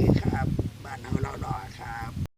ดีครับ บ้านเฮาเราดอครับ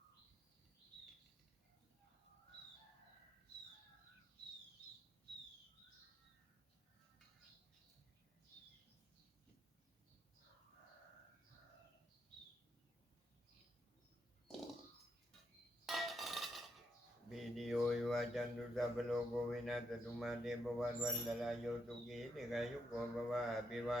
วิดีโอวา จันตุสัพโลกวินาศตุมาเตปวันวันตลายโยสุขีติกายุโกภวะอภิวา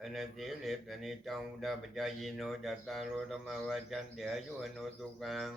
อนาติเลสเนจังอุดาปจายโนจัตตารโอธรรมวาจันเดียยุอโนสุขัง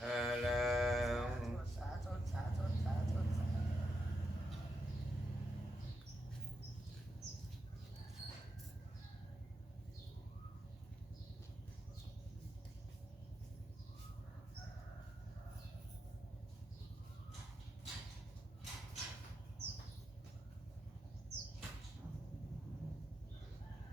ฮาลา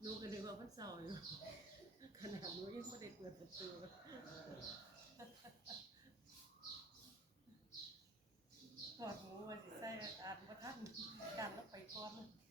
หนูก็นึกว่ามันเศร้าอยู่ขนาดหนูยังไม่ได้เปิดประตูถอดหมูมาสิใส่อานมาท่านดันแล้วไปก่อน